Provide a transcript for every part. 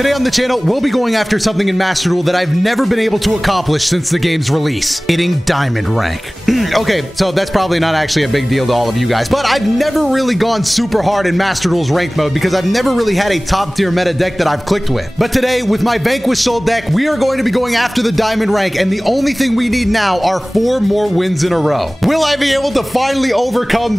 Today on the channel, we'll be going after something in Master Duel that I've never been able to accomplish since the game's release, hitting Diamond rank. okay, so that's probably not actually a big deal to all of you guys, but I've never really gone super hard in Master Duel's rank mode because I've never really had a top tier meta deck that I've clicked with. But today, with my Vanquish Soul deck, we are going to be going after the Diamond rank, and the only thing we need now are four more wins in a row. Will I be able to finally overcome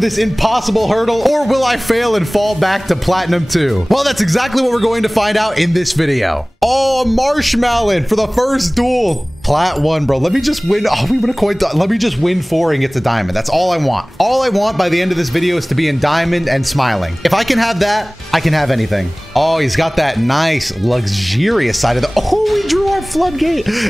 this impossible hurdle, or will I fail and fall back to Platinum 2? Well, that's exactly what we're going to find out in this video. Oh, Marshmallow for the first duel. Plat one, bro. Let me just win. Oh, we would have coined. Let me just win four and get to diamond. That's all I want. All I want by the end of this video is to be in diamond and smiling. If I can have that, I can have anything. Oh, he's got that nice, luxurious side of the. Oh, we drew our floodgate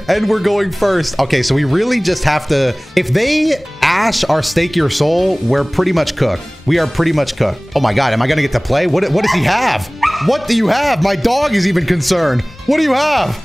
and we're going first. Okay, so we really just have to. If they ash our stake your soul, we're pretty much cooked. We are pretty much cooked. Oh my God, am I gonna get to play? What, what does he have? What do you have? My dog is even concerned. What do you have?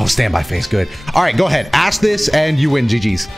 Oh, standby face. Good. All right, go ahead. Ask this and you win GG's.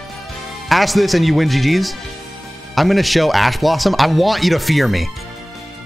Ask this and you win GG's. I'm going to show Ash Blossom. I want you to fear me.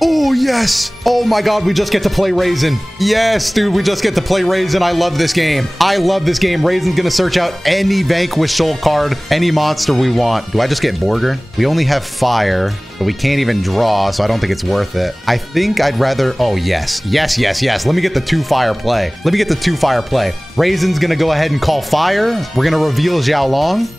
Oh, yes. Oh my God, we just get to play Razen. Yes, dude, we just get to play Razen. I love this game. I love this game. Razen's gonna search out any Vanquish Soul card, any monster we want. Do I just get Borger? We only have fire, but we can't even draw, so I don't think it's worth it. I think I'd rather... Oh, yes. Yes, yes, yes. Let me get the two fire play. Let me get the two fire play. Razen's gonna go ahead and call fire. We're gonna reveal Xiao Long.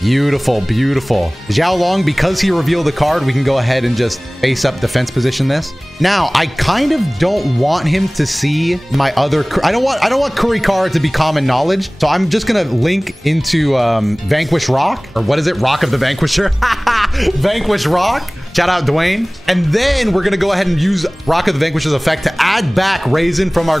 Beautiful, beautiful. Xiao Long, because he revealed the card, we can go ahead and just face up defense position this. Now, I kind of don't want him to see my other... I don't want I don't want Kurikara to be common knowledge, so I'm just gonna link into um, Vanquish Rock, or what is it? Rock of the Vanquisher? Vanquish Rock. Shout out Dwayne. And then we're to go ahead and use Rock of the Vanquish's effect to add back Razen from our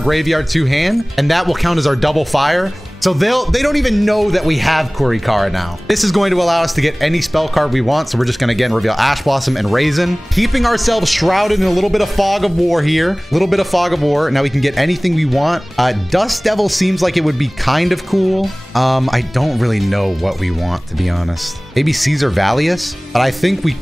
graveyard to hand. And that will count as our double fire. So they'll they don't even know that we have Kurikara now. This is going to allow us to get any spell card we want. So we're just going to again reveal Ash Blossom and Razen, keeping ourselves shrouded in a little bit of fog of war here. A little bit of fog of war. Now we can get anything we want. Uh, Dust Devil seems like it would be kind of cool. Um, I don't really know what we want, to be honest. Maybe Caesar Valius, but I think we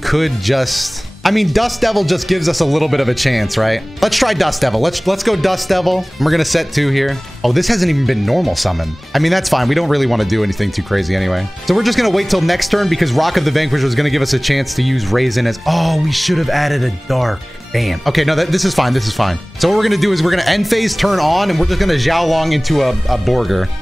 could just I mean, Dust Devil just gives us a little bit of a chance, right? Let's try Dust Devil. Let's let's go Dust Devil. We're gonna set two here. Oh, this hasn't even been normal summon. I mean, that's fine. We don't really want to do anything too crazy anyway. So we're just gonna wait till next turn because Rock of the Vanquisher is gonna give us a chance to use Razen as. Oh, we should have added a Dark. Damn. Okay, no, that, this is fine. This is fine. So what we're to do is we're to end phase turn on, and we're just to Xiao Long into a, a Borger.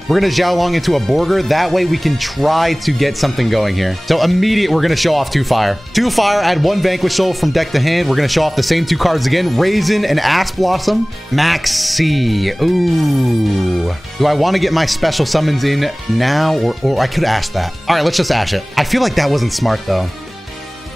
We're to Xiao Long into a Borger. That way we can try to get something going here. So immediate, we're to show off two fire. Two fire, add one Vanquish Soul from deck to hand. We're to show off the same two cards again. Razen and Ash Blossom. Maxx C. Ooh. Do I want to get my special summons in now, or, or I could ash that. All right, let's just ash it. I feel like that wasn't smart, though.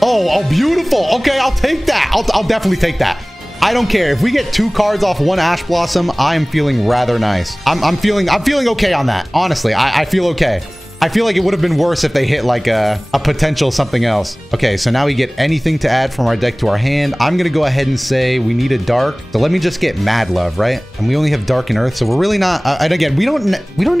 Oh, oh, beautiful. Okay, I'll take that. I'll, I'll definitely take that. I don't care. If we get two cards off one Ash Blossom, I'm feeling rather nice. I'm, I'm feeling I'm feeling okay on that. Honestly, I, I feel okay. I feel like it would have been worse if they hit like a, a potential something else. Okay, so now we get anything to add from our deck to our hand. I'm going to go ahead and say we need a dark. So let me just get Mad Love, right? And we only have Dark and Earth, so we're really not... Uh, and again, we don't we don't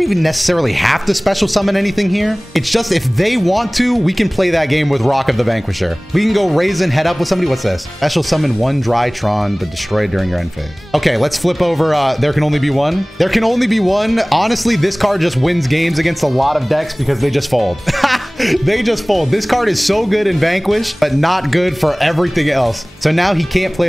even necessarily have to special summon anything here. It's just if they want to, we can play that game with Rock of the Vanquisher. We can go Razen head up with somebody. What's this? Special summon one Drytron, but destroy it during your end phase. Okay, let's flip over. Uh, there can only be one. There can only be one. Honestly, this card just wins games against a lot of decks because they just fold. they just fold. This card is so good in Vanquish, but not good for everything else. So now he can't play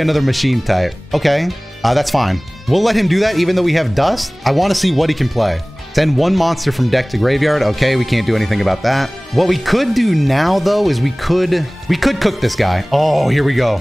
another machine type. Okay, uh, that's fine. We'll let him do that even though we have Dust. I want to see what he can play. Send one monster from deck to graveyard. Okay, we can't do anything about that. What we could do now, though, is we could we could cook this guy. Oh, here we go.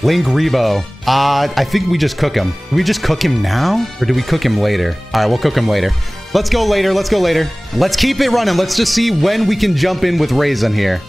Linkuriboh. Uh, I think we just cook him. Do we just cook him now? Or do we cook him later? All right, we'll cook him later. Let's go later. Let's go later. Let's keep it running. Let's just see when we can jump in with Razen here.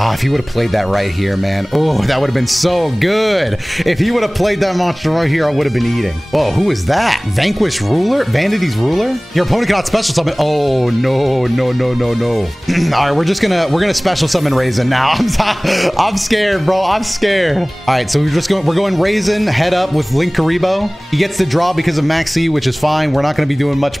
Ah, if he would have played that right here, man. Oh, that would have been so good. If he would have played that monster right here, I would have been eating. Whoa, who is that? Vanquish Ruler? Vanity's Ruler? Your opponent cannot special summon. Oh, no, no, no, no, no. All right, we're just gonna, we're gonna special summon Razen now. I'm, I'm scared, bro. I'm scared. All right, so we're just going, we're going Razen, head up with Linkuriboh. He gets the draw because of Maxx C, which is fine. We're not gonna be doing much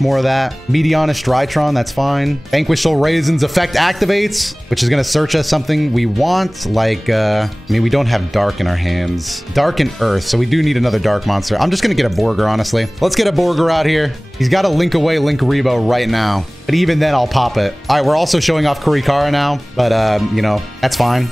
more of that. Medianus Drytron, that's fine. Vanquish Soul Razen's effect activates, which is gonna search us something we want, like, uh, I mean, we don't have dark in our hands. Dark and earth, so we do need another dark monster. I'm just gonna get a Borger, honestly. Let's get a Borger out here. He's got a Link Away Linkuriboh right now. But even then, I'll pop it. All right, we're also showing off Kurikara now, but, um, you know, that's fine.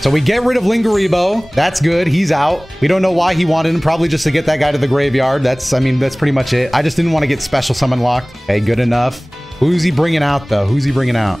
So we get rid of Linkuriboh. That's good. He's out. We don't know why he wanted him. Probably just to get that guy to the graveyard. That's, I mean, that's pretty much it. I just didn't want to get special summon locked. Okay, good enough. Who's he bringing out, though? Who's he bringing out?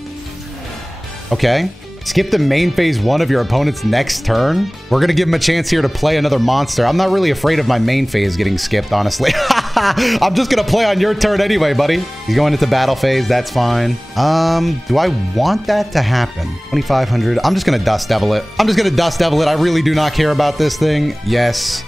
Okay. Skip the main phase one of your opponent's next turn. We're going to give him a chance here to play another monster. I'm not really afraid of my main phase getting skipped, honestly. I'm just going to play on your turn anyway, buddy. He's going into battle phase. That's fine. Um, do I want that to happen? 2,500. I'm just going to Dust Devil it. I'm just going to Dust Devil it. I really do not care about this thing. Yes.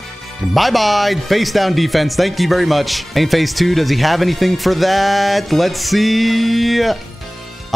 Bye-bye. Face down defense. Thank you very much. Main phase two. Does he have anything for that? Let's see.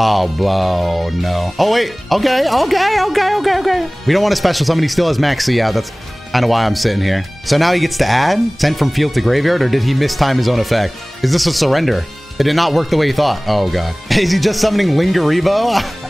Oh, no. Oh, wait. Okay, okay, okay, okay, okay. We don't want a special summon. He still has Maxx C. Yeah, that's kind of why I'm sitting here. So now he gets to add? Sent from field to graveyard? Or did he mistime his own effect? Is this a surrender? It did not work the way he thought. Oh, God. Is he just summoning Linkuriboh?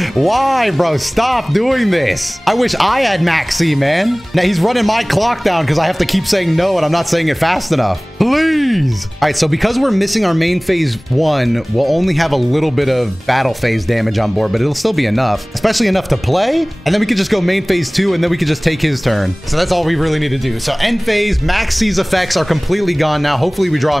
Why, bro? Stop doing this. I wish I had Maxx C, man. Now, he's running my clock down because I have to keep saying no and I'm not saying it fast enough. Please. All right, so because we're missing our main phase one, we'll only have a little bit of battle phase damage on board, but it'll still be enough, especially enough to play. And then we could just go main phase two and then we could just take his turn. So that's all we really need to do. So end phase, Maxx C's effects are completely gone now. Hopefully we draw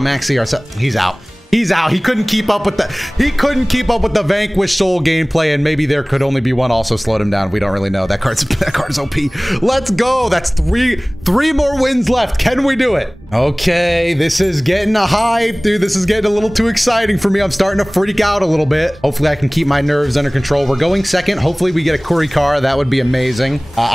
Maxx C ourselves. He's out. He's out. He couldn't keep up with the he couldn't keep up with the Vanquish Soul gameplay, and maybe there could only be one also slowed him down. We don't really know. That card's that card's OP. Let's go. That's three three more wins left. Can we do it? Okay, this is getting a hype, dude. This is getting a little too exciting for me. I'm starting to freak out a little bit. Hopefully, I can keep my nerves under control. We're going second. Hopefully, we get a Kurikara. That would be amazing. Uh,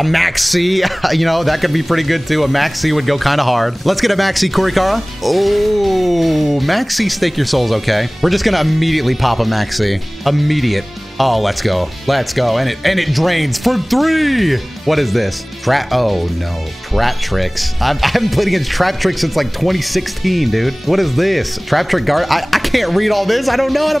a Maxx C, you know, that could be pretty good too. A Maxx C would go kind of hard. Let's get a Maxx C Curry car. Oh, Maxx C, stake your soul's okay. We're just gonna immediately pop a Maxx C. Immediate. Oh, let's go. Let's go. And it and it drains for three. What is this? Trap. Oh no. Traptrix. I've, I haven't played against Traptrix since like 2016, dude. What is this? Trap trick guard. I, I can't read all this. I don't know how to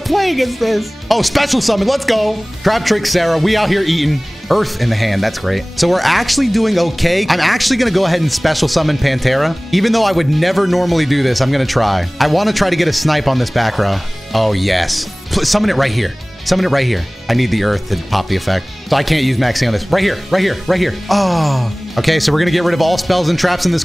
play against this. Oh, special summon. Let's go. Traptrix Sera. We out here eating. Earth in the hand. That's great. So we're actually doing okay. I'm actually going to go ahead and special summon Pantera. Even though I would never normally do this, I'm going to try. I want to try to get a snipe on this back row. Oh, yes. Summon it right here. Summon it right here. I need the earth to pop the effect. So I can't use Maxx C on this. Right here, right here, right here. Oh. Okay, so we're going to get rid of all spells and traps in this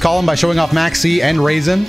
column by showing off Maxx C and Razen.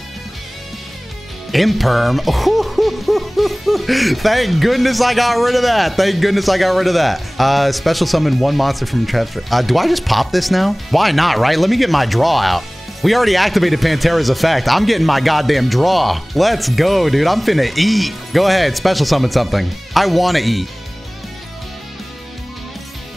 Imperm. Thank goodness I got rid of that. Thank goodness I got rid of that. Uh, special summon one monster from trap. Uh, do I just pop this now? Why not, right? Let me get my draw out. We already activated Pantera's effect. I'm getting my goddamn draw. Let's go, dude. I'm finna eat. Go ahead, special summon something. I want to eat.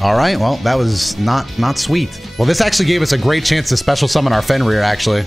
All right, well, that was not not sweet. Well, this actually gave us a great chance to special summon our Fenrir, actually.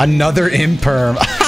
Another Imperm.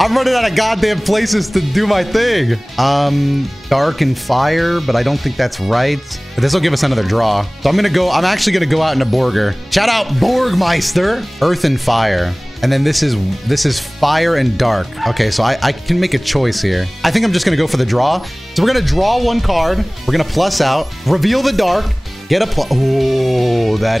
I'm running out of goddamn places to do my thing. Um, dark and fire, but I don't think that's right. But this will give us another draw. So I'm gonna go, I'm actually gonna go out into Borger. Shout out Borgmeister. Earth and fire. And then this is this is fire and dark. Okay, so I, I can make a choice here. I think I'm just gonna go for the draw. So we're gonna draw one card. We're gonna plus out, reveal the dark, Get a plus. Oh, that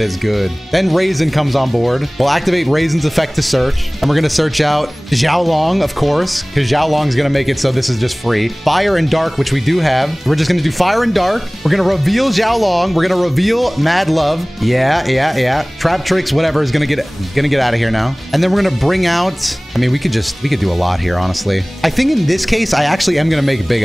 is good. Then Razen comes on board. We'll activate Razen's effect to search. And we're going to search out Xiao Long, of course, because Xiao Long is going to make it so this is just free. Fire and Dark, which we do have. We're just going to do Fire and Dark. We're going to reveal Xiao Long. We're going to reveal Mad Love. Yeah, yeah, yeah. Traptrix, whatever, is going to get going to get out of here now. And then we're going to bring out... I mean, we could just... We could do a lot here, honestly. I think in this case, I actually am going to make Big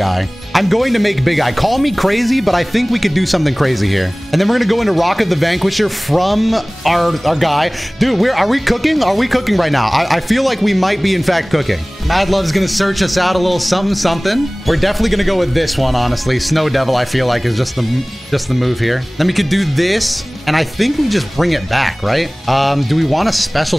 Eye. I'm going to make Big Eye. Call me crazy, but I think we could do something crazy here. And then we're to go into Rock of the Vanquisher from our, our guy. Dude, we're, are we cooking? Are we cooking right now? I, I feel like we might be, in fact, cooking. Mad Love's to search us out a little something, something. We're definitely to go with this one, honestly. Snow Devil, I feel like, is just the, just the move here. Then we could do this. And I think we just bring it back, right? Um, do we want to special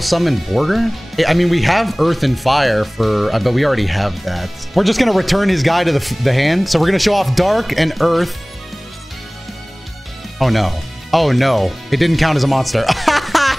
summon Borger? I mean, we have Earth and Fire for, uh, but we already have that. We're just to return his guy to the, the hand. So we're to show off Dark and Earth. Oh, no. Oh, no. It didn't count as a monster.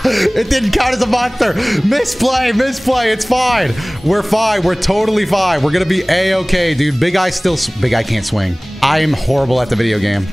it didn't count as a monster. Misplay, misplay. It's fine. We're fine. We're totally fine. We're going to be A-okay, dude. Big Eye still... Big Eye can't swing. I am horrible at the video game.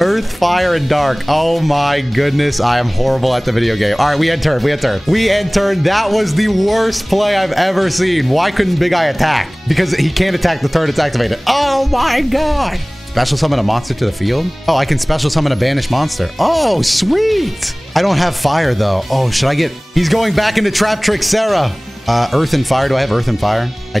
Earth, fire, and dark. Oh my goodness. I am horrible at the video game. All right, we end turn. We end turn. We end turn. That was the worst play I've ever seen. Why couldn't Big Eye attack? Because he can't attack the turn it's activated. Oh my god. Special summon a monster to the field? Oh, I can special summon a banished monster. Oh, sweet. I don't have fire though. Oh, should I get... He's going back into Traptrix Sera. Uh, earth and fire. Do I have earth and fire? I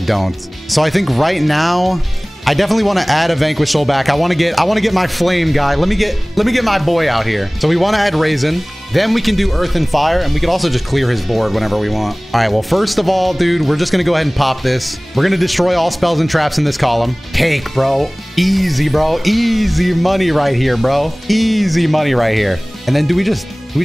don't. So I think right now, I definitely want to add a Vanquish Soul back. I want to get I want to get my flame guy. Let me get let me get my boy out here. So we want to add Razen. Then we can do Earth and Fire, and we can also just clear his board whenever we want. All right, well, first of all, dude, we're just going to go ahead and pop this. We're going to destroy all spells and traps in this column. Take, bro. Easy, bro. Easy money right here, bro. Easy money right here. And then do we just do we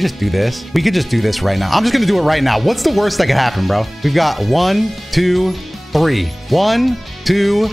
just do this? We could just do this right now. I'm just going to do it right now. What's the worst that could happen, bro? We've got one, two, three. One, two,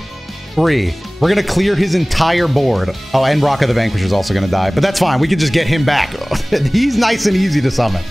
three. We're going to clear his entire board. Oh, and Rock of the Vanquisher is also going to die. But that's fine. We can just get him back. He's nice and easy to summon.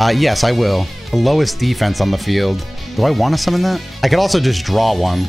Uh, yes, I will. The lowest defense on the field. Do I want to summon that? I could also just draw one.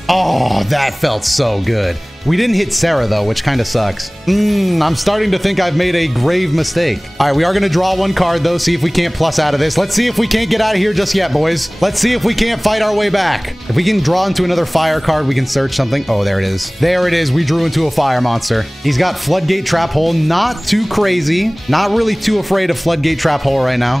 Oh, that felt so good. We didn't hit Sera, though, which kind of sucks. Mmm, I'm starting to think I've made a grave mistake. All right, we are going to draw one card, though, see if we can't plus out of this. Let's see if we can't get out of here just yet, boys. Let's see if we can't fight our way back. If we can draw into another fire card, we can search something. Oh, there it is. There it is. We drew into a fire monster. He's got Floodgate Trap Hole. Not too crazy. Not really too afraid of Floodgate Trap Hole right now.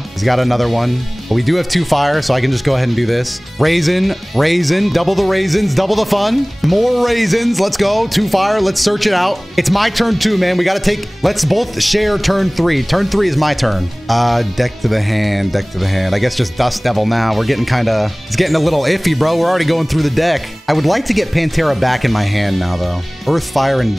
He's got another one. But we do have two fire, so I can just go ahead and do this. Razen, raisin, double the raisins, double the fun. More raisins. Let's go. Two fire. Let's search it out. It's my turn too, man. We got to take, let's both share turn three. Turn three is my turn. Uh, deck to the hand, deck to the hand. I guess just Dust Devil now. We're getting kind of, it's getting a little iffy, bro. We're already going through the deck. I would like to get Pantera back in my hand now, though. Earth, fire, and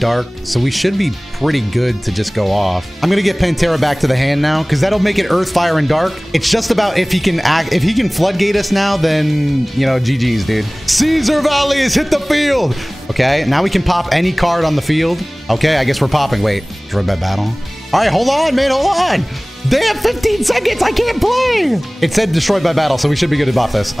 dark. So we should be pretty good to just go off. I'm gonna get Pantera back to the hand now because that'll make it Earth, Fire, and Dark. It's just about if he can act, if he can floodgate us now, then you know, GG's, dude. Caesar Valius has hit the field. Okay, now we can pop any card on the field. Okay, I guess we're popping. Wait, destroyed by battle. All right, hold on, man, hold on. Damn, 15 seconds, I can't play. It said destroyed by battle, so we should be good to buff this. All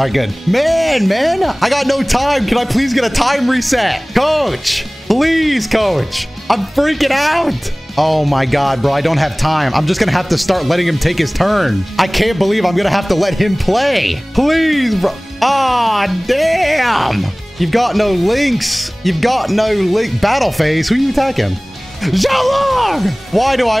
right, good. Man, man, I got no time. Can I please get a time reset? Coach, please, coach. I'm freaking out. Oh my god, bro. I don't have time. I'm just gonna have to start letting him take his turn. I can't believe I'm gonna have to let him play. Please, bro. Ah, damn. You've got no links. You've got no link. Battle phase. Who are you attacking? Zhalong! Why do I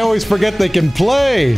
always forget they can play?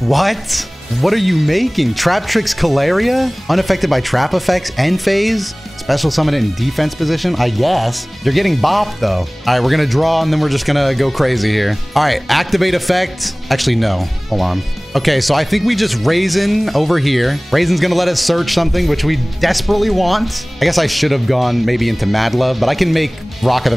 What? What are you making? Traptrix Caleria? Unaffected by trap effects and phase? Special summon it in defense position? I guess. You're getting bopped, though. All right, we're to draw, and then we're just to go crazy here. All right, activate effect. Actually, no. Hold on. Okay, so I think we just Razen over here. Razen's gonna let us search something, which we desperately want. I guess I should have gone maybe into Mad Love, but I can make Rock of the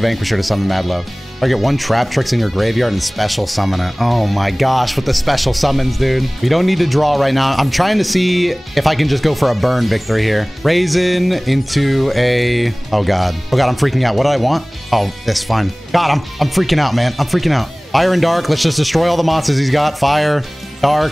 Vanquisher to summon Mad Love. I get one Traptrix in your graveyard and special summon it. Oh my gosh, with the special summons, dude. We don't need to draw right now. I'm trying to see if I can just go for a burn victory here. Razen into a... Oh god. Oh god, I'm freaking out. What do I want? Oh, that's fine. God, I'm, I'm freaking out, man. I'm freaking out. Fire and Dark. Let's just destroy all the monsters he's got. Fire, Dark.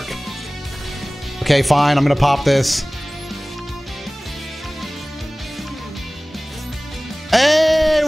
Okay, fine. I'm gonna pop this.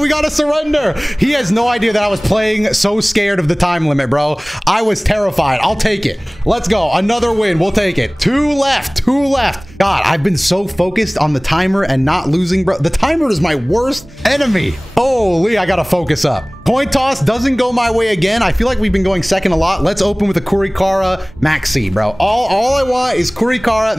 We gotta surrender. He has no idea that I was playing so scared of the time limit, bro. I was terrified. I'll take it. Let's go. Another win. We'll take it. Two left. Two left. God, I've been so focused on the timer and not losing, bro. The timer is my worst enemy. Holy, I gotta focus up. Coin toss doesn't go my way again. I feel like we've been going second a lot. Let's open with a Kurikara Maxx C, bro. All, all I want is Kurikara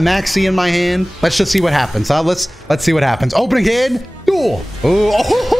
Maxx C in my hand. Let's just see what happens. Huh? Let's let's see what happens. Opening hand. Cool. Oh,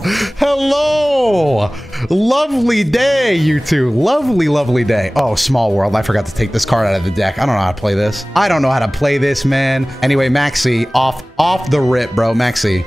hello. Lovely day, you two. Lovely, lovely day. Oh, small world. I forgot to take this card out of the deck. I don't know how to play this. I don't know how to play this, man. Anyway, Maxx C, off off the rip, bro. Maxx C.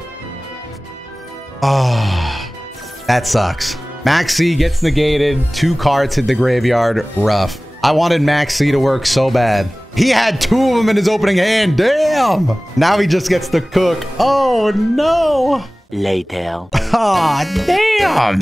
Ah. Oh. That sucks. Maxx C gets negated. Two cards hit the graveyard. Rough. I wanted Maxx C to work so bad. He had two of them in his opening hand. Damn. Now he just gets to cook. Oh, no. Later. Ah, oh, damn.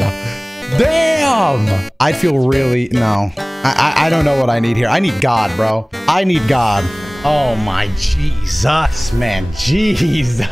Damn. I feel really, no. I, I, I don't know what I need here. I need God, bro. I need God. Oh, my Jesus, man. Jesus.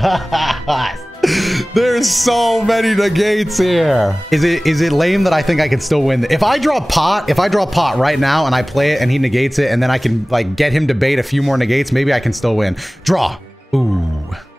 There's so many negates here. Is it is it lame that I think I can still win? If I draw pot, if I draw pot right now and I play it and he negates it and then I can like get him to bait a few more negates, maybe I can still win. Draw.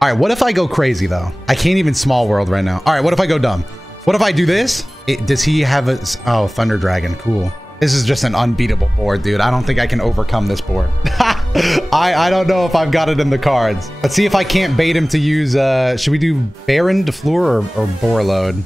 All right, what if I go crazy though? I can't even small world right now. All right, what if I go dumb? What if I do this? It, does he have a... Oh, Thunder Dragon. Cool. This is just an unbeatable board, dude. I don't think I can overcome this board. I, I don't know if I've got it in the cards. Let's see if I can't bait him to use, uh, should we do Baron, DeFleur, or, or Borreload?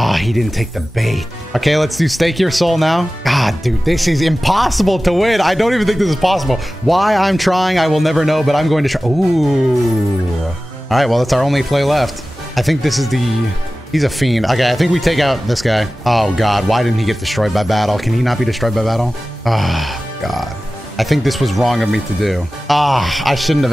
Ah, oh, he didn't take the bait. Okay, let's do Stake Your Soul now. God, dude, this is impossible to win. I don't even think this is possible. Why I'm trying, I will never know, but I'm going to try. Ooh. All right, well, that's our only play left. I think this is the He's a fiend. Okay, I think we take out this guy. Oh, God. Why didn't he get destroyed by battle? Can he not be destroyed by battle? Ah, oh, God. I think this was wrong of me to do. Ah, I shouldn't have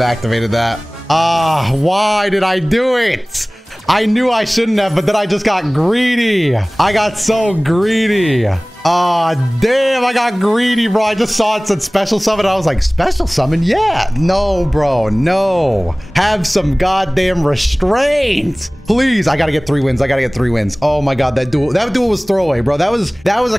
activated that. Ah, why did I do it? I knew I shouldn't have, but then I just got greedy. I got so greedy. Ah, oh, damn, I got greedy, bro. I just saw it said special summon. I was like, special summon? Yeah. No, bro, no. Have some goddamn restraint. Please, I gotta get three wins. I gotta get three wins. Oh my god, that duel, that duel was throwaway, bro. That was that was a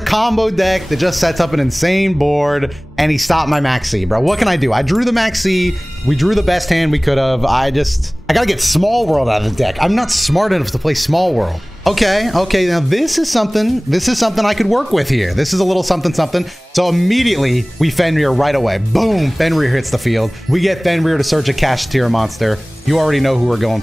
combo deck that just sets up an insane board, and he stopped my Maxx C, bro. What can I do? I drew the Maxx C. We drew the best hand we could have. I just, I gotta get Small World out of the deck. I'm not smart enough to play Small World. Okay, okay, now this is something, this is something I could work with here. This is a little something something. So immediately, we Fenrir right away. Boom, Fenrir hits the field. We get Fenrir to search a Kashtira monster. You already know who we're going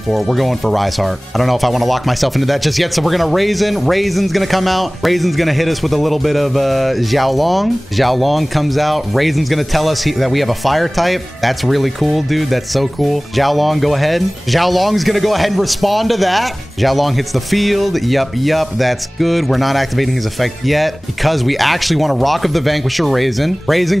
for. We're going for Rise Heart. I don't know if I want to lock myself into that just yet. So we're going to Razen. Razen's going to come out. Razen's going to hit us with a little bit of uh, Xiao Long. Comes out. Razen's going to tell us he, that we have a fire type. That's really cool, dude. That's so cool. Xiao Long, go ahead. Xiao Long's going to go ahead and respond to that. Xiao Long hits the field. Yup, yup. That's good. We're not activating his effect yet because we actually want a Rock of the Vanquisher Razen. Razen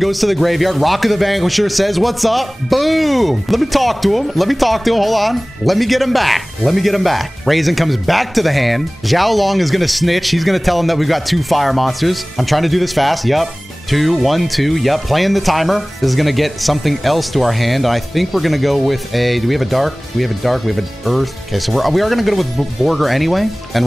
goes to the graveyard. Rock of the Vanquisher says, what's up? Boom. Let me talk to him. Let me talk to him. Hold on. Let me get him back. Let me get him back. Razen comes back to the hand. Xiao Long is going to snitch. He's going to tell him that we've got two fire monsters. I'm trying to do this fast. Yup. Two, one, two. Yep, playing the timer. This is to get something else to our hand. I think we're to go with a... Do we have a dark? We have a dark. We have an earth. Okay, so we're, we are to go with Borger anyway. And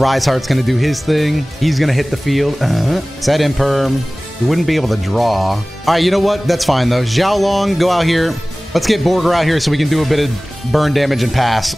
Rise Heart's going to do his thing. He's to hit the field. Uh -huh. Set Imperm. We wouldn't be able to draw. All right, you know what? That's fine, though. Xiao Long, go out here. Let's get Borger out here so we can do a bit of burn damage and pass.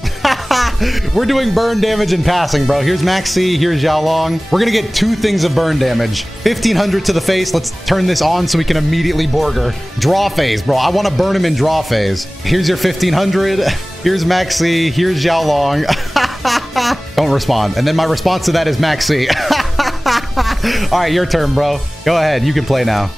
We're doing burn damage and passing, bro. Here's Maxx C, here's Yao Long. We're gonna get two things of burn damage. 1500 to the face. Let's turn this on so we can immediately Borger. Draw phase, bro. I want to burn him in draw phase. Here's your 1500. Here's Maxx C. Here's Yao Long. Don't respond. And then my response to that is Maxx C. All right, your turn, bro. Go ahead. You can play now.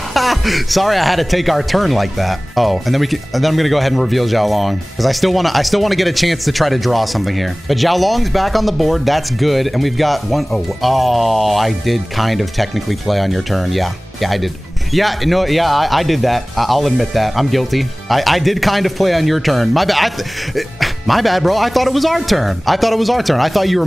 Sorry, I had to take our turn like that. Oh, and then we can, and then I'm gonna go ahead and reveal Xiao Long because I still want to. I still want to get a chance to try to draw something here. But Xiao Long's back on the board. That's good, and we've got one. Oh, oh, I did kind of technically play on your turn. Yeah, yeah, I did. Yeah, no, yeah, I, I did that. I'll admit that. I'm guilty. I, I did kind of play on your turn. My bad. Eh, my bad, bro. I thought it was our turn. I thought it was our turn. I thought you were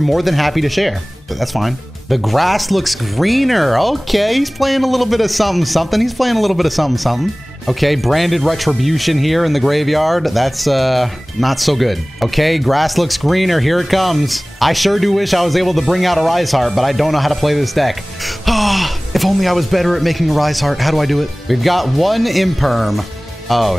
more than happy to share. But that's fine. The grass looks greener. Okay, he's playing a little bit of something, something. He's playing a little bit of something, something. Okay, branded retribution here in the graveyard. That's uh, not so good. Okay, grass looks greener. Here it comes. I sure do wish I was able to bring out a Rise Heart, but I don't know how to play this deck. Ah, if only I was better at making a Rise Heart. How do I do it? We've got one Imperm. Oh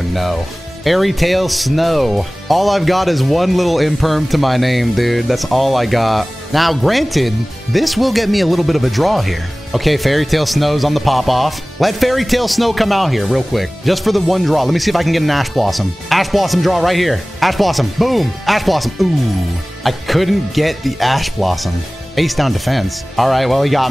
no. Fairy Tail Snow. All I've got is one little imperm to my name, dude. That's all I got. Now, granted, this will get me a little bit of a draw here. Okay, Fairy Tail Snow's on the pop-off. Let Fairy Tail Snow come out here real quick. Just for the one draw. Let me see if I can get an Ash Blossom. Ash Blossom draw right here. Ash Blossom. Boom. Ash Blossom. Ooh. I couldn't get the Ash Blossom. Face down defense. All right, well, he got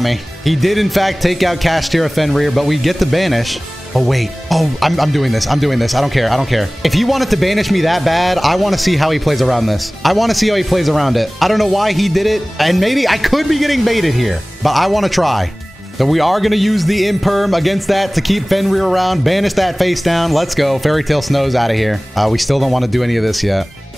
me. He did, in fact, take out Kashtira Fenrir, but we get the banish. Oh, wait. Oh, I'm, I'm doing this. I'm doing this. I don't care. I don't care. If you wanted to banish me that bad, I want to see how he plays around this. I want to see how he plays around it. I don't know why he did it. And maybe I could be getting baited here, but I want to try. So we are going to use the Imperm against that to keep Fenrir around. Banish that face down. Let's go. Fairy Tail Snow's out of here. Uh, we still don't want to do any of this yet.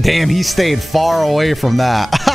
Damn, he stayed far away from that.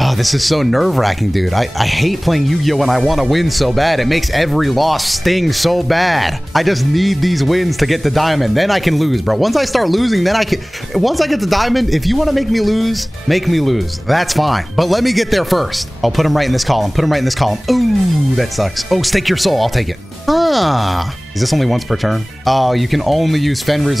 Oh, this is so nerve wracking, dude. I, I hate playing Yu Gi Oh! when I want to win so bad. It makes every loss sting so bad. I just need these wins to get the diamond. Then I can lose, bro. Once I start losing, then I can. Once I get the diamond, if you want to make me lose, make me lose. That's fine. But let me get there first. I'll put him right in this column. Put him right in this column. Ooh, that sucks. Oh, stake your soul. I'll take it. Ah. Is this only once per turn? Oh, you can only use Fenrir's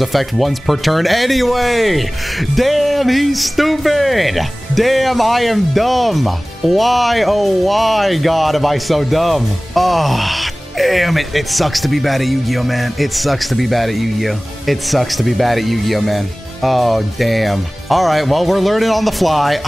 effect once per turn anyway. Damn, he's stupid. Damn, I am dumb. Why, oh why, God, am I so dumb? Oh, damn it. It sucks to be bad at Yu-Gi-Oh, man. It sucks to be bad at Yu-Gi-Oh. It sucks to be bad at Yu-Gi-Oh, man. Oh, damn. All right, well, we're learning on the fly.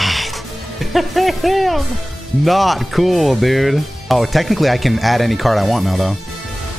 Not cool, dude. Oh, technically I can add any card I want now, though.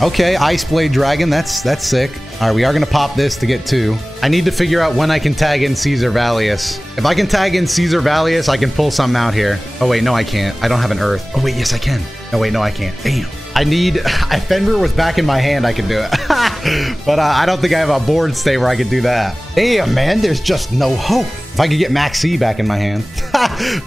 Okay, Ice Blade Dragon. That's that's sick. All right, we are to pop this to get two. I need to figure out when I can tag in Caesar Valius. If I can tag in Caesar Valius, I can pull something out here. Oh, wait, no, I can't. I don't have an Earth. Oh, wait, yes, I can. No, wait, no, I can't. Damn. I need... If Fenrir was back in my hand, I could do it. but uh, I don't think I have a board state where I could do that. Damn, man, there's just no hope. If I could get Maxx C back in my hand.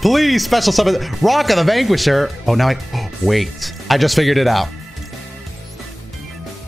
Please, special summon... Rock of the Vanquisher. Oh, now I... Wait. I just figured it out.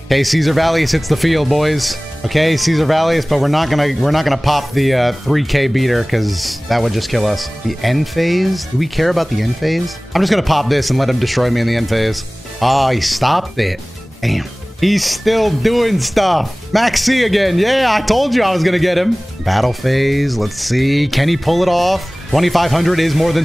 Okay, Caesar Valius hits the field, boys. Okay, Caesar Valius, but we're not gonna we're not gonna pop the uh, 3K beater because that would just kill us. The end phase? Do we care about the end phase? I'm just gonna pop this and let him destroy me in the end phase. Oh, he stopped it. Damn. He's still doing stuff. Maxx C again. Yeah, I told you I was gonna get him. Battle phase. Let's see. Can he pull it off? 2500 is more than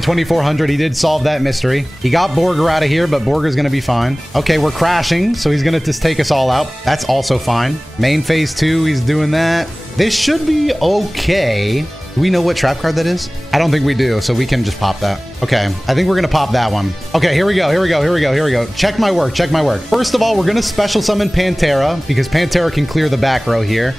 2400. He did solve that mystery. He got Borger out of here, but Borger's going to be fine. Okay, we're crashing, so he's going to just take us all out. That's also fine. Main phase two, he's doing that. This should be okay. Do we know what trap card that is? I don't think we do, so we can just pop that. Okay, I think we're gonna pop that one. Okay, here we go, here we go, here we go, here we go. Check my work, check my work. First of all, we're gonna special summon Pantera because Pantera can clear the back row here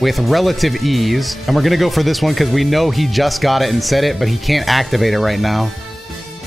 with relative ease. And we're gonna go for this one because we know he just got it and set it, but he can't activate it right now.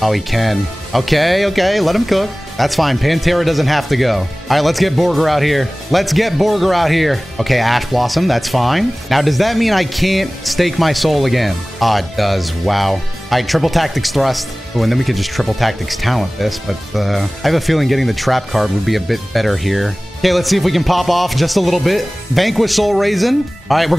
Oh, he can. Okay, okay, let him cook. That's fine. Pantera doesn't have to go. All right, let's get Borger out here. Let's get Borger out here. Okay, Ash Blossom, that's fine. Now, does that mean I can't stake my soul again? Ah, oh, it does. Wow. All right, triple tactics thrust. Oh, and then we could just triple tactics talent this, but uh, I have a feeling getting the trap card would be a bit better here. Okay, let's see if we can pop off just a little bit. Vanquish Soul Razen. All right, we're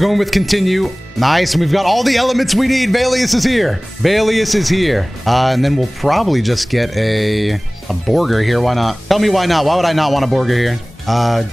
going with continue. Nice, and we've got all the elements we need. Valius is here. Valius is here. Uh, and then we'll probably just get a a Borger here. Why not? Tell me why not. Why would I not want a Borger here? Uh,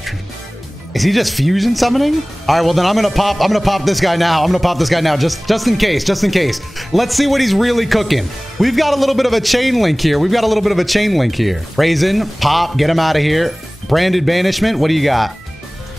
is he just fusion summoning? All right, well then I'm gonna pop. I'm gonna pop this guy now. I'm gonna pop this guy now, just just in case, just in case. Let's see what he's really cooking. We've got a little bit of a chain link here. We've got a little bit of a chain link here. Razen, pop, get him out of here. Branded banishment. What do you got?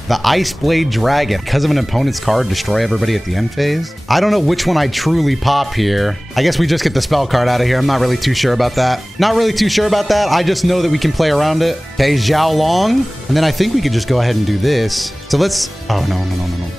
The Ice Blade Dragon. Because of an opponent's card, destroy everybody at the end phase. I don't know which one I truly pop here. I guess we just get the spell card out of here. I'm not really too sure about that. Not really too sure about that. I just know that we can play around it. Okay, Xiao Long. And then I think we could just go ahead and do this. So let's... Oh, no, no, no, no, no.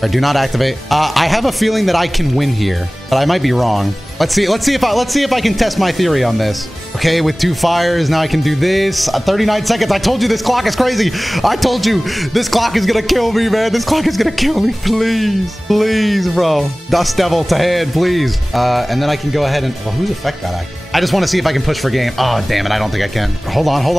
Right, do not activate. Uh, I have a feeling that I can win here, but I might be wrong. Let's see. Let's see if I let's see if I can test my theory on this. Okay, with two fires, now I can do this. Uh, 39 seconds. I told you this clock is crazy. I told you this clock is gonna kill me, man. This clock is gonna kill me. Please, please, bro. Dust Devil to hand, please. Uh, and then I can go ahead and well, whose effect got active? I just want to see if I can push for game. Oh, damn it. I don't think I can. Hold on, hold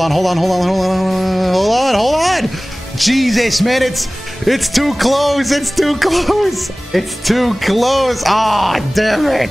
on, hold on, hold on, hold on, hold on, hold on. Jesus, man, it's it's too close. It's too close. It's too close. Ah, oh, damn it.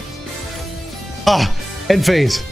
Ah, end phase.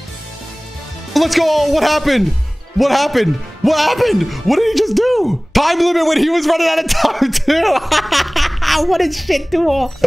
Let's go. What happened? What happened? What happened? What did he just do? Time limit when he was running out of time too. what a shit duel.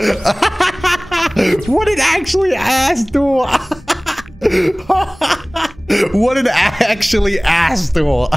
what an actually ass duel. what an actually ass duel.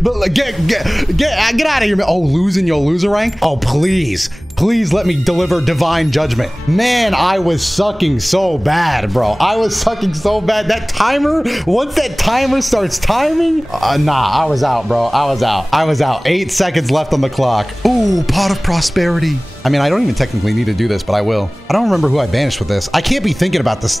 but get get get uh, get out of here, man. Oh, losing your loser rank? Oh, please. Please let me deliver divine judgment. Man, I was sucking so bad, bro. I was sucking so bad. That timer, once that timer starts timing, uh, nah, I was out, bro. I was out. I was out. Eight seconds left on the clock. Ooh, pot of prosperity. I mean, I don't even technically need to do this, but I will. I don't remember who I banished with this. I can't be thinking about this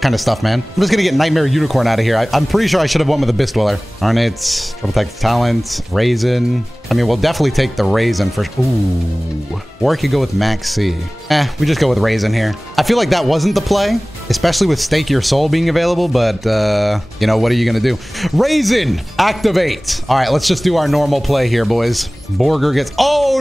kind of stuff, man. I'm just gonna get Nightmare Unicorn out of here. I, am pretty sure I should have went with the Abyss Dweller. Arnett, Triple Tech Talent, Razen. I mean, we'll definitely take the Razen for... Ooh. Or I could go with Maxx C. Eh, we just go with Razen here. I feel like that wasn't the play, especially with Stake Your Soul being available, but, uh, you know, what are you to do? Razen, activate. All right, let's just do our normal play here, boys. Borger gets... Oh,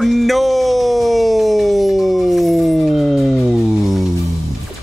no!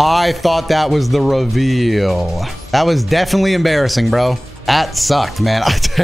I thought that was the reveal. That was definitely embarrassing, bro. That sucked, man.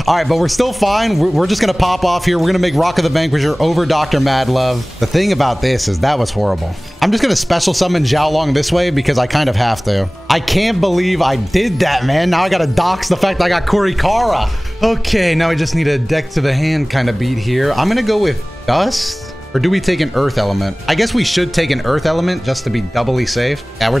All right, but we're still fine. We're, we're just going to pop off here. We're going to make Rock of the Vanquisher over Dr. Madlove. The thing about this is that was horrible. I'm just going to special summon Xiao Long this way because I kind of have to. I can't believe I did that, man. Now I got to dox the fact I got Kurikara. Okay, now I just need a deck to the hand kind of beat here. I'm to go with Dust. Or do we take an Earth Element? I guess we should take an Earth Element just to be doubly safe. Yeah, we're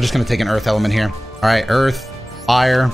just to take an Earth Element here. All right, Earth, Fire.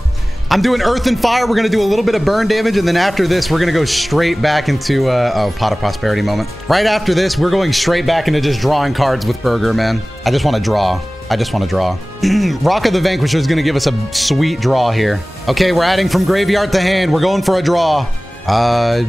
I'm doing Earth and Fire. We're to do a little bit of burn damage. And then after this, we're to go straight back into uh, oh, Pot of Prosperity moment. Right after this, we're going straight back into just drawing cards with Borger, man. I just want to draw. I just want to draw. Rock of the Vanquisher is going to give us a sweet draw here. Okay, we're adding from graveyard to hand. We're going for a draw. Uh,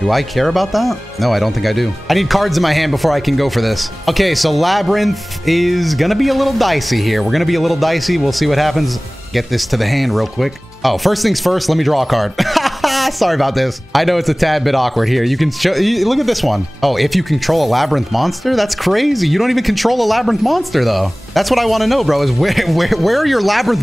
do I care about that? No, I don't think I do. I need cards in my hand before I can go for this. Okay, so Labyrinth is gonna be a little dicey here. We're gonna be a little dicey. We'll see what happens. Get this to the hand real quick. Oh, first things first, let me draw a card. Sorry about this. I know it's a tad bit awkward here. You can show, look at this one. Oh, if you control a labyrinth monster, that's crazy. You don't even control a labyrinth monster though. That's what I want to know, bro, is where, where, where are your labyrinth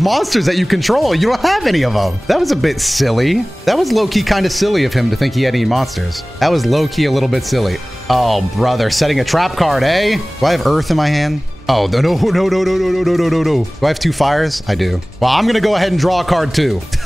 monsters that you control? You don't have any of them. That was a bit silly. That was low-key kind of silly of him to think he had any monsters. That was low-key a little bit silly. Oh, brother, setting a trap card, eh? Do I have earth in my hand? Oh, no, no, no, no, no, no, no, no, no, no, no. Do I have two fires? I do. Well, I'm going to go ahead and draw a card too.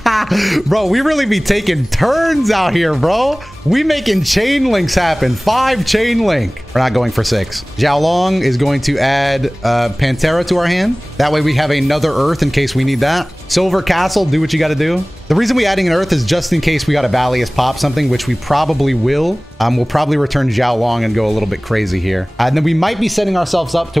bro, we really be taking turns out here, bro. We making chain links happen. Five chain link. We're not going for six. Xiao Long is going to add uh, Pantera to our hand. That way we have another Earth in case we need that. Silver Castle, do what you got to do. The reason we adding an Earth is just in case we got a Valius pop something, which we probably will. Um, we'll probably return Xiao Long and go a little bit crazy here. Uh, and then we might be setting ourselves up to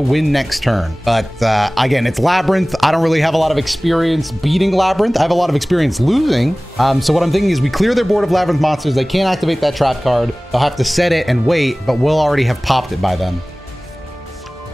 win next turn. But uh, again, it's Labyrinth. I don't really have a lot of experience beating Labyrinth. I have a lot of experience losing. Um, so what I'm thinking is we clear their board of Labyrinth monsters. They can't activate activate that trap card. They'll have to set it and wait, but we'll already have popped it by then.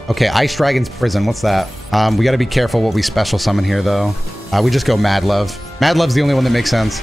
Okay, Ice Dragon's Prison. What's that? Um, we got to be careful what we special summon here, though. Uh, we just go Mad Love. Mad Love's the only one that makes sense.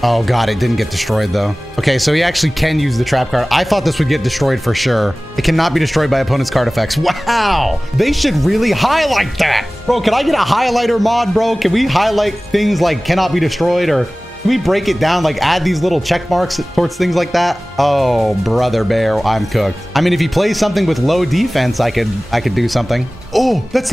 Oh god, it didn't get destroyed though. Okay, so he actually can use the trap card. I thought this would get destroyed for sure. It cannot be destroyed by opponent's card effects. Wow! They should really highlight that! Bro, can I get a highlighter mod, bro? Can we highlight things like cannot be destroyed or can we break it down, like add these little check marks towards things like that? Oh, brother bear, I'm cooked. I mean, if he plays something with low defense, I could, I could do something. Oh, that's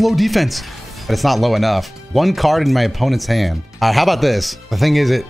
low defense, but it's not low enough. One card in my opponent's hand. All right, how about this? The thing is it,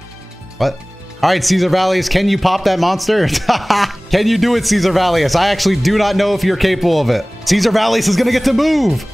what? All right, Caesar Valius, can you pop that monster? can you do it, Caesar Valius? I actually do not know if you're capable of it. Caesar Valius is gonna get to move.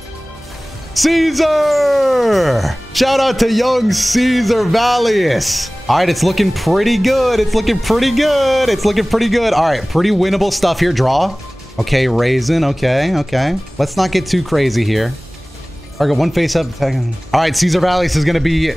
Caesar! Shout out to young Caesar Valius. All right, it's looking pretty good. It's looking pretty good. It's looking pretty good. All right, pretty winnable stuff here. Draw. Okay, Razen. Okay, okay. Let's not get too crazy here. Target one face up. All right, Caesar Valius is going to be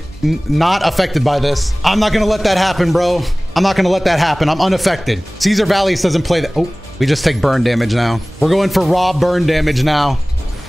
not affected by this. I'm not going to let that happen, bro. I'm not going to let that happen. I'm unaffected. Caesar Valius doesn't play that. Oh, we just take burn damage now. We're going for raw burn damage now.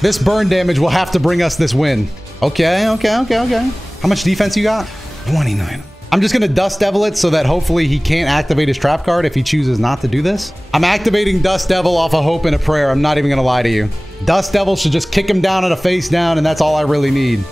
This burn damage will have to bring us this win. Okay, okay, okay, okay. How much defense you got? 29. I'm just going to Dust Devil it so that hopefully he can't activate his trap card if he chooses not to do this. I'm activating Dust Devil off a hope and a prayer. I'm not even going to lie to you. Dust Devil should just kick him down on a face down, and that's all I really need.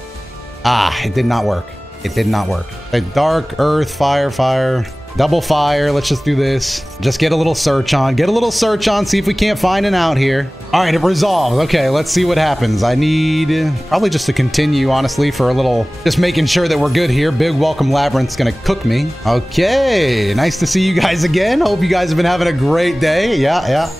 Ah, it did not work. It did not work. A dark, earth, fire, fire. Double fire. Let's just do this. Just get a little search on. Get a little search on. See if we can't find an out here. All right, it resolves. Okay, let's see what happens. I need probably just to continue, honestly, for a little, just making sure that we're good here. Big Welcome Labyrinth's gonna cook me. Okay, nice to see you guys again. Hope you guys have been having a great day. Yeah, yeah.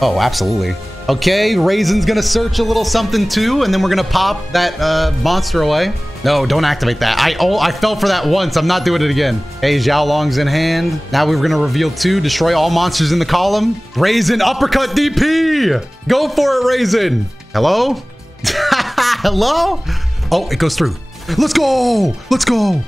Oh, absolutely. Okay, Razen's gonna search a little something too, and then we're gonna pop that uh, monster away. No, don't activate that. I oh, I fell for that once. I'm not doing it again. Hey, Xiao Long's in hand. Now we're to reveal two. Destroy all monsters in the column. Razen uppercut DP. Go for it, Razen. Hello? Hello? Oh, it goes through. Let's go. Let's go.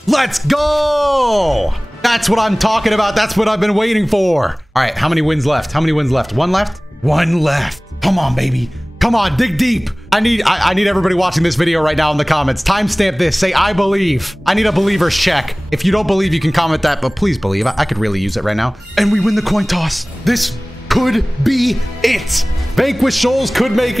Let's go. That's what I'm talking about. That's what I've been waiting for. All right, how many wins left? How many wins left? One left? One left. Come on, baby. Come on, dig deep. I need I, I, need everybody watching this video right now in the comments. Timestamp this. Say I believe. I need a believer's check. If you don't believe, you can comment that, but please believe. I, I could really use it right now. And we win the coin toss. This could be it. Vanquish Souls could make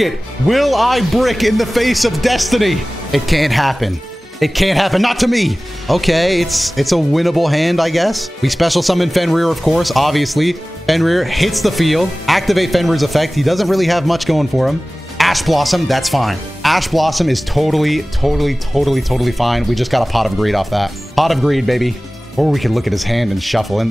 it. Will I brick in the face of destiny? It can't happen. It can't happen. Not to me. Okay, it's it's a winnable hand, I guess. We special summon Fenrir, of course, obviously. Fenrir hits the field. Activate Fenrir's effect. He doesn't really have much going for him. Ash Blossom, that's fine. Ash Blossom is totally, totally, totally, totally fine. We just got a Pot of Greed off that. Pot of Greed, baby. Or we can look at his hand and shuffle in.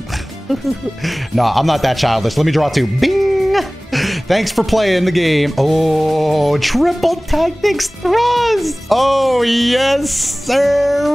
no, I'm not that childish. Let me draw two. Bing! Thanks for playing the game. Oh, triple tactics thrust. Oh, yes, sir.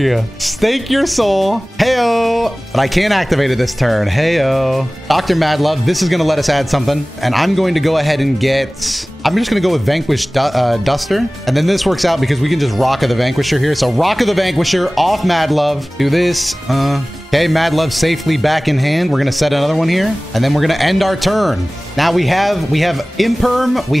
Stake your soul. Heyo. But I can't activate it this turn. Heyo. Dr. Mad Love, this is going to let us add something. And I'm going to go ahead and get... I'm just going to go with Vanquish du uh, Duster. And then this works out because we can just Rock of the Vanquisher here. So Rock of the Vanquisher off Mad Love. Do this. Uh, Okay, Mad Love safely back in hand. We're gonna set another one here, and then we're gonna end our turn. Now we have we have Imperm, we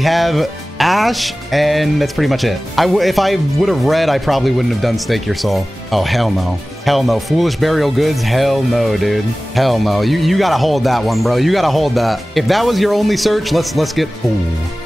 have Ash, and that's pretty much it. I if I would have read, I probably wouldn't have done Stake Your Soul. Oh hell no, hell no. Foolish Burial Goods, hell no, dude, hell no. You you gotta hold that one, bro. You gotta hold that. If that was your only search, let's let's get. Ooh,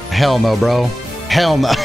hell no, bro. Hell no.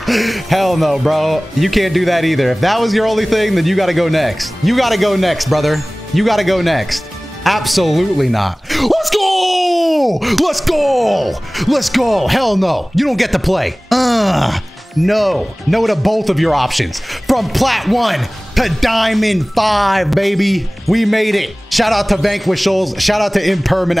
Hell no, bro. You can't do that either. If that was your only thing, then you got to go next. You got to go next, brother. You got to go next. Absolutely not. Let's go! Let's go! Let's go! Hell no. You don't get to play. Uh, no. No to both of your options. From Plat 1 to Diamond 5, baby. We made it. Shout out to Vanquish Souls. Shout out to Imperm and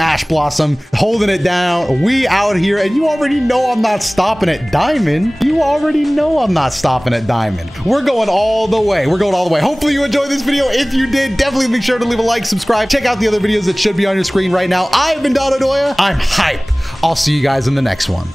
Ash Blossom holding it down. We out here, and you already know I'm not stopping at Diamond. You already know I'm not stopping at Diamond. We're going all the way. We're going all the way. Hopefully you enjoyed this video. If you did, definitely make sure to leave a like, subscribe. Check out the other videos that should be on your screen right now. I've been DotoDoya. I'm hype. I'll see you guys in the next one.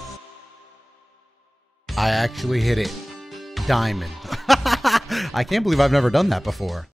I actually hit it. Diamond. I can't believe I've never done that before.